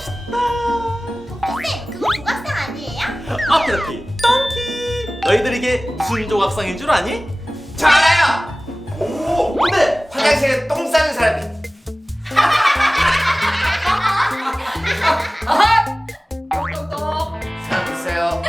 멋있다. 쌤 그거 조각상 아니에요? 아프라키, 덩키. 너희들 이게 무슨 조각상인 줄 아니? 저 알아요. 오, 뭔데? 화장실에 똥 싸는 사람이. 사람 있어요.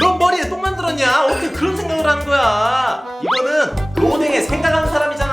넌 머리에 똥 만들었냐? 어떻게 그런 생각을 하는 거야? 이거는 로댕에 생각하는 사람이잖아.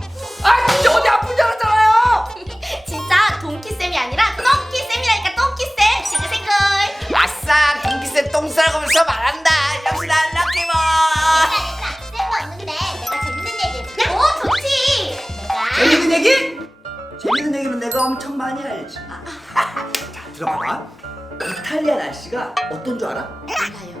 날씨가 어떤 줄 알아? 몰라요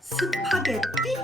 스파게티?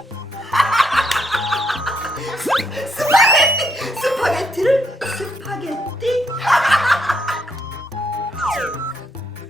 스, 스파게티! 스파게티를 스파게티?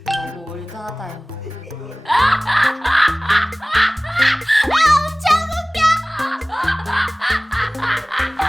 너무 올드하다요 아 엄청 웃겨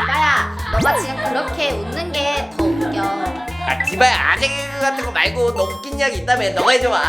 이다야 너가 지금 그렇게 웃는 게 더 웃겨 아, 디바야 아재 개그 같은 거 말고 너 웃긴 이야기 있다며 너가 해줘봐.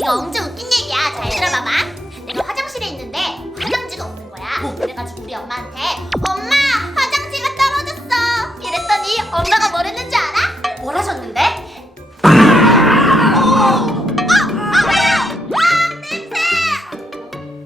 이거 엄청 웃긴 얘기야 잘 들어봐봐 내가 화장실에 있는데 화장지가 없는 거야 그래가지고 우리 엄마한테 엄마 화장지가 떨어졌어 이랬더니 엄마가 뭘 했는지 알아? 어!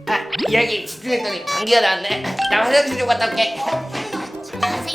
아, 이야기 집중했더니 감기가 나왔네. 나 화장실 좀 갔다 올게.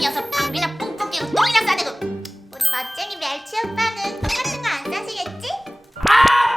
녀석 방비나 뿡뿡 끼고 똥이나 싸대고 우리 멋쟁이 멸치 오빠는 똑같은 거 안 싸시겠지? 아,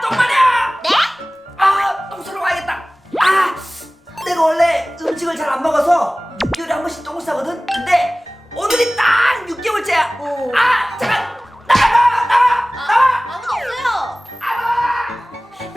안 먹어서 6개월에 한 번씩 똥을 싸거든. 근데 오늘이 딱 6개월째야. 오. 아, 잠깐. 나가, 나가. 아, 아무도 없어요.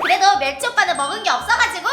그래도 멸치 오빠는 먹은 게 없어가지고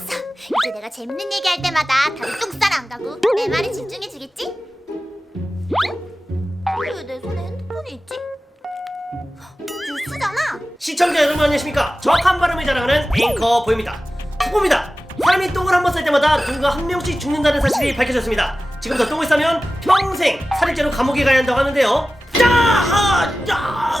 뉴스잖아. 시청자 여러분 안녕하십니까 정확한 발음을 자랑하는 앵커 보입니다 특보입니다 사람이 똥을 한 번 쌀 때마다 누군가 한 명씩 죽는다는 사실이 밝혀졌습니다 지금부터 똥을 싸면 평생 살인죄로 감옥에 가야 한다고 하는데요 자, 아, 자,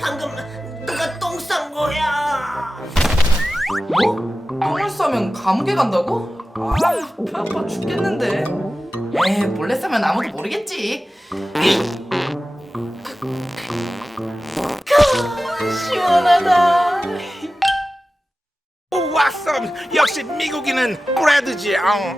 방금 누가 똥 싼 거야 뭐? 똥을 싸면 감옥에 간다고? 아, 배 아파 죽겠는데. 에이, 몰래 싸면 아무도 모르겠지. 시원하다. 오, 왔어. 역시 미국인은 브레드지. 어.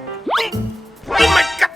오 마이 갓.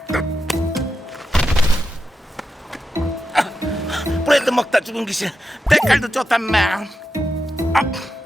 아, 브레드 먹다 죽은 기신 때깔도 좋단 말. 아.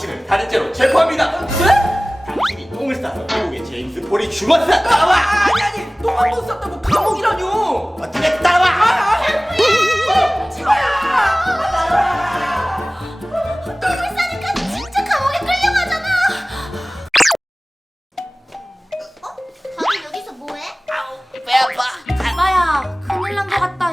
당신을 다른 죄로 체포합니다. 네? 당신이 똥을 싸서 미국의 제임스 폴이 죽었어. 아, 아니 아니, 똥 한 번 쌌다고 감옥이라뇨. 어떻게 따라와? 똥을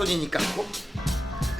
약손이니까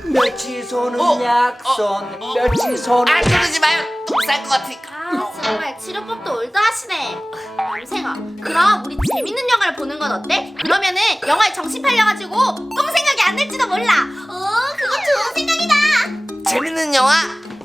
며칠 손은 어, 약손 며칠 손은 아, 그러지 마요. 똥쌀것 같으니까. 아 정말 치료법도 올드하시네 얌생아 그럼 우리 재밌는 영화를 보는 건 어때? 그러면은 영화에 정신 팔려가지고 똥 생각이 안 날지도 몰라 어 그거 좋은 생각이다 재밌는 영화?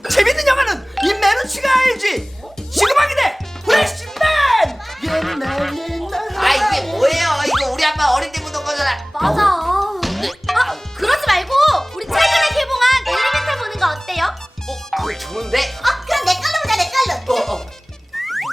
재밌는 영화는 이 메르치가 알지 시그마기네 프레시맨 옛날 옛날 아, 이게 뭐예요? 이거 우리 아빠 어릴 때 보던 거잖아. 맞아 네. 아 그러지 말고 우리 최근에 개봉한 엘리멘탈 보는 거 어때요? 어, 그거 좋은데? 어 그럼 내 걸로 보자 내 걸로 어, 어.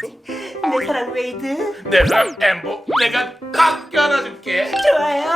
내 사랑 웨이드 내 사랑 엠보 내가 깎여 안아줄게 좋아요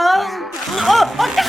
어 어떡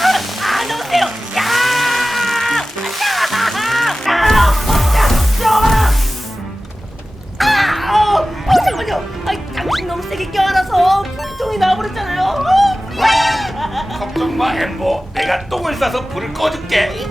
걱정 마 엠보 내가 똥을 싸서 불을 꺼줄게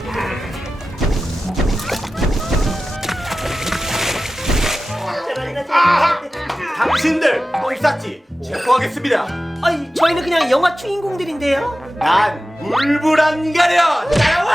당신들 똥 쌌지? 체포하겠습니다. 아이, 저희는 그냥 영화 주인공들인데요. 난 물불 안 가려. 따라와.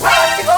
파이고.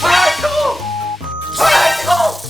파이고. 파이고.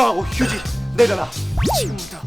진정하고 휴지 내려라. 지금부터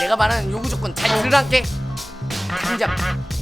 내가 말하는 요구 조건 잘 들으란게. 당장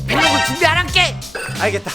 벨록을 준비 안 할게. 알겠다.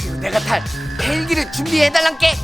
그리고 내가 탈 헬기를 준비해달란게.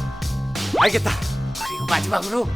알겠다. 그리고 마지막으로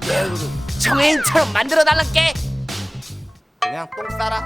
내 얼굴을 정혜인처럼 만들어달란게. 그냥 똥 싸라.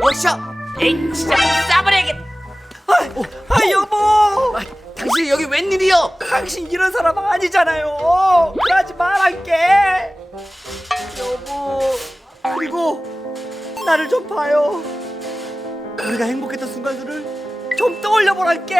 워셔. 에이 진짜 싸버려야겠다. 아 여보 아, 당신 여기 웬일이요? 당신 이런 사람 아니잖아요. 그러지 말할게. 여보 그리고 나를 좀 봐요. 우리가 행복했던 순간들을 좀 떠올려 보랄게.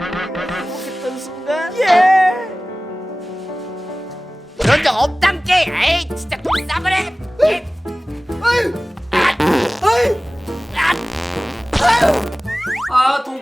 행복했던 순간. 예. 그런 적 없단게. 에이 진짜 똥 싸버려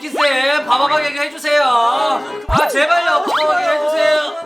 아, 동키쌤, 바바바게 해주세요. 아, 제발요, 바바바게 해주세요.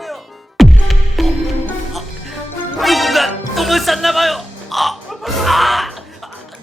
누군가 똥을 쌌나봐요. 아, 아,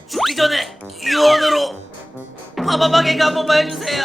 죽기 전에 유언으로 바바바게가 한 번만 해주세요.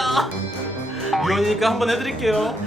유언이니까 한번 해드릴게요.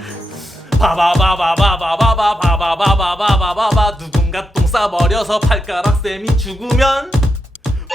바바바바바바바바바바바바바바바바 누군가 똥 싸버려서 발가락 쌤이 죽으면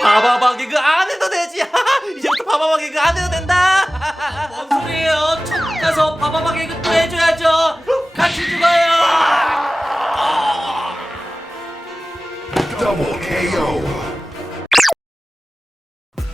바바바 개그 안 해도 되지. 이제부터 바바바 개그 안 해도 된다. 뭔 소리예요? 첫 가서 바바바게 또 해줘야죠. 같이 죽어요.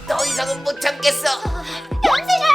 더 이상은 못 참겠어. 얌생아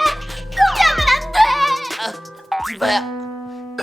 포기하면 안돼 아, 디바야,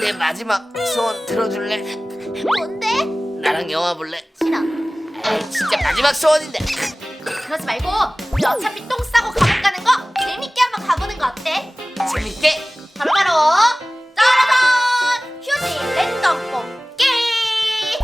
내 마지막 소원 들어줄래? 뭔데? 나랑 영화 볼래? 싫어 에이, 진짜 마지막 소원인데. 그러지 말고 우리 어차피 똥 싸고 감옥 가는 거 재밌게 한번 가보는 거 어때? 재밌게. 바로바로 짜라잔 휴지 랜덤 뽑기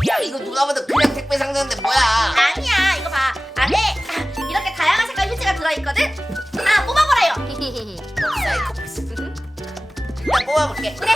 야, 이거 누가 봐도 그냥 택배 상자인데 뭐야? 아니야 이거 봐 안에 이렇게 다양한 색깔 휴지가 들어있거든 아 뽑아보라요 사이코패스. 일단 뽑아볼게. 그래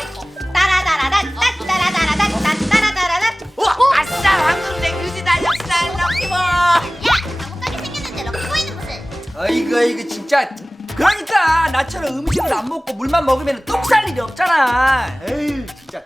아이고 아이고 진짜 그러니까 나처럼 음식을 안 먹고 물만 먹으면 똥쌀 일이 없잖아 에이 진짜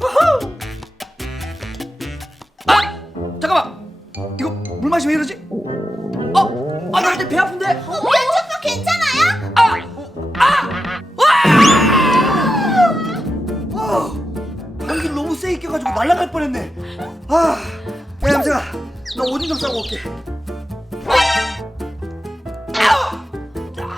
우후. 아 잠깐만 이거 물 마시면 왜 이러지 어? 아나 근데 배 아픈데 어, 면초파 괜찮아요? 아! 아! 와! 감기를 너무 세게 껴가지고 날아갈 뻔했네 아 야, 얌생아 너 오줌 좀 싸고 올게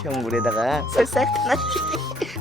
아! 네? 수영 물에다가 설사 타놨지.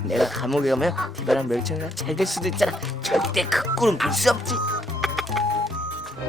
내가 감옥에 가면 디바랑 멸치랑 잘될 수도 있잖아. 절대 그 꼴은 볼 수 없지.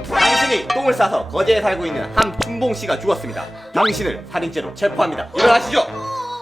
당신이 똥을 싸서 거제에 살고 있는 함춘봉 씨가 죽었습니다. 당신을 살인죄로 체포합니다. 일어나시죠.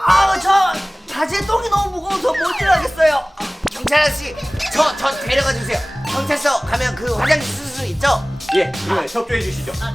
아우 저 자제 똥이 너무 무거워서 못 일어나겠어요. 경찰 아저씨, 저 저 데려가 주세요. 경찰서 가면 그 화장실 쓸 수 있죠? 예, 이번에 협조해 주시죠. 아,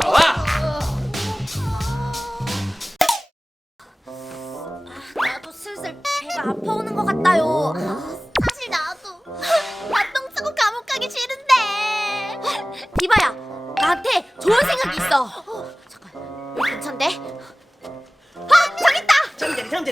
나와.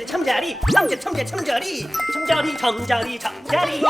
참자리 참자리 참자 참자 참자리 참자리 참자리 참자리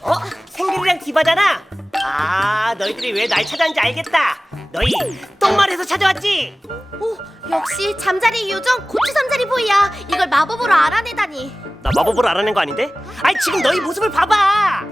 어? 생글이랑 디바잖아 아 너희들이 왜 날 찾아왔는지 알겠다 너희 똥마을에서 찾아왔지 오, 역시 잠자리 요정 고추 잠자리 보이야. 이걸 마법으로 알아내다니. 나 마법으로 알아낸 거 아닌데? 아니 지금 너희 모습을 봐봐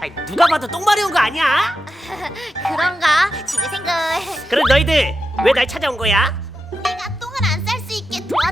아이 누가 봐도 똥마려 온거 아니야? 그런가? 지금 생각. 그럼 너희들 왜 날 찾아온 거야?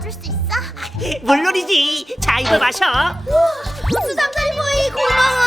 도와줄 수 있어? 물론이지 자 이걸 마셔 고추 잠자리 보이 고마워.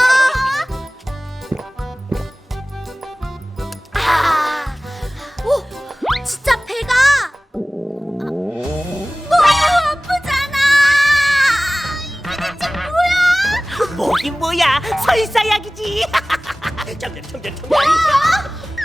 아, 오, 진짜 배가 너무 아프잖아. 이게 대체 뭐야? 뭐긴 뭐야 설사약이지 잠자리 잠자리 잠자리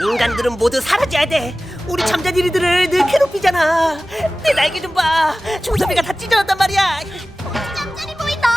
인간들은 모두 사라져야 돼. 우리 잠자리들을 늘 괴롭히잖아. 내 날개 좀봐. 중섭이가 다 찢어졌단 말이야. 잠자리 보이 너.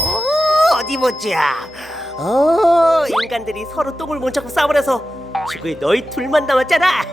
어, 어디 보자. 어 인간들이 서로 똥을 못 찾고 싸우려서 지구에 너희 둘만 남았잖아.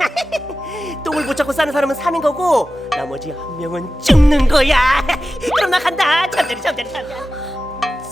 똥을 못 찾고 사는 사람은 사는 거고 나머지 한 명은 죽는 거야. 그럼 나 간다. 잠자리 잠자리 잠자리.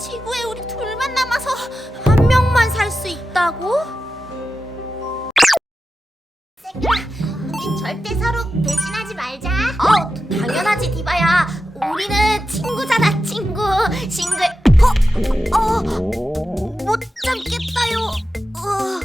지구에 우리 둘만 남아서 살수 있다고? 우린 절대 서로 배신하지 말자. 어, 당연하지 디바야. 우리는 친구잖아, 친구. 싱글. 어, 어, 못 참겠다요. 어.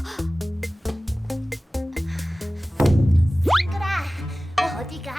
생글아, 어디가?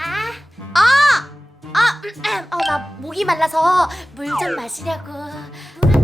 아, 아, 음, 음, 어, 나 목이 말라서 물 좀 마시려고. 물은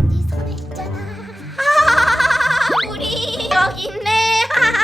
여기 있네.